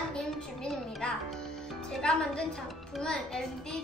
은평초등학교 2학년 3반 임주빈입니다. 제가 만든 작품은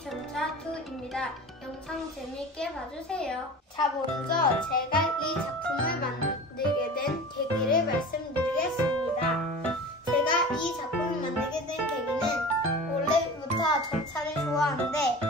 전차 2입니다. 영상 재미있게 봐주세요. 자, 먼저 제가 이 작품을 만들게 된 계기를 말씀드리겠습니다. 제가 이 작품을 만들게 된 계기는 원래부터 전차를 좋아하는데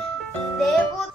네봇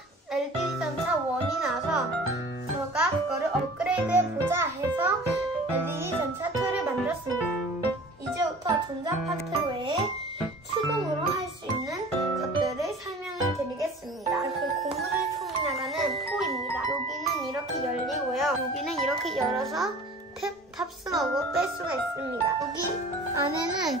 열어서 탭 탑승하고 뺄 수가 있습니다. 여기 안에는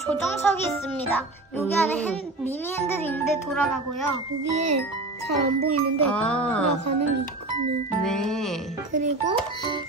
조정석이 있습니다. 여기 안에 핸- 미니 핸들이 있는데 돌아가고요. 여기에 잘 안 보이는데 아. 돌아가는 게 있거든요. 네. 그리고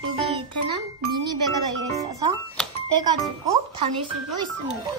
여기 밑에는 미니 배가 달려 있어서 빼가지고 다닐 수도 있습니다.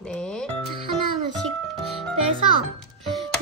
네. 하나하나씩 빼서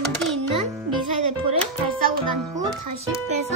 여기 있는 미사일 대포를 발사하고 난 후 다시 빼서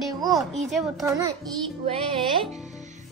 그리고 이제부터는 이 외에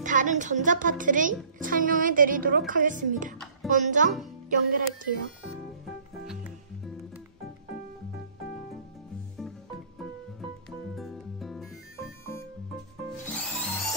다른 전자 파트를 설명해 드리도록 하겠습니다. 먼저 연결할게요.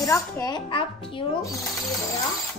이렇게 앞 뒤로 움직이고요.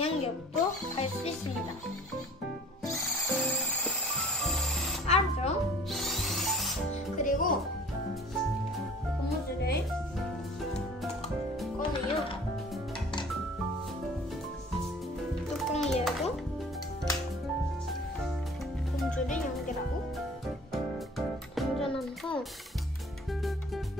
양옆도 갈 수 있습니다.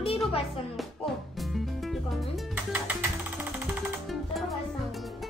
소리로 발사하는 거고, 이거는 손으로 발사하는 겁니다.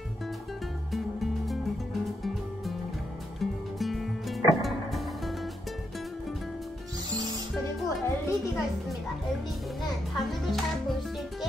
그리고 LED가 있습니다. LED는 밤에도 잘 볼 수 있게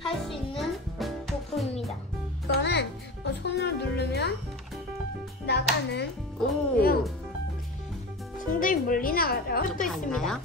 할 수 있는 부품입니다. 이거는 뭐 손으로 누르면 나가는 오. 거고요. 상당히 멀리 나가죠. 또 있습니다.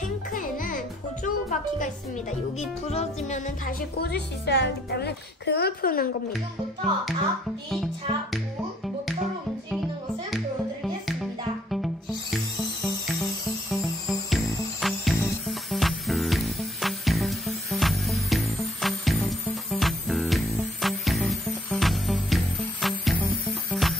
탱크에는 보조 바퀴가 있습니다. 여기 부러지면 다시 꽂을 수 있어야 하기 때문에 그걸 표현한 겁니다. 지금부터 앞, 뒤, 좌,